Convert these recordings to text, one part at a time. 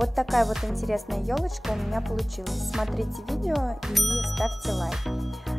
Вот такая вот интересная елочка у меня получилась. Смотрите видео и ставьте лайк.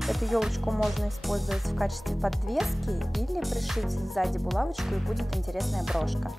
Эту елочку можно использовать в качестве подвески или пришить сзади булавочку и будет интересная брошка.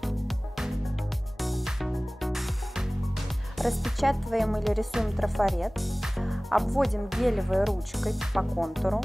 Распечатываем или рисуем трафарет. Обводим гелевой ручкой по контуру.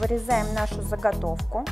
Вырезаем нашу заготовку.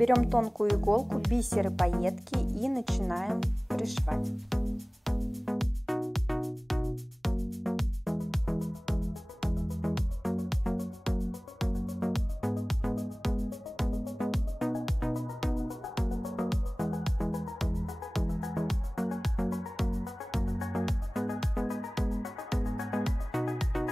Берем тонкую иголку, бисеры, пайетки и начинаем пришивать.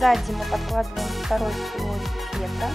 Сзади мы подкладываем второй слой фета,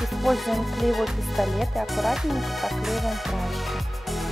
используем клеевой пистолет и аккуратненько проклеиваем краешки.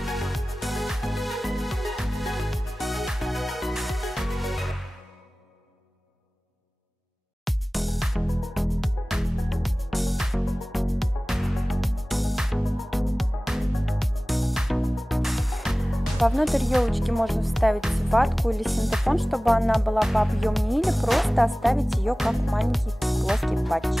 Вовнутрь елочки можно вставить ватку или синтепон, чтобы она была пообъемнее, или просто оставить ее как маленький плоский патчик.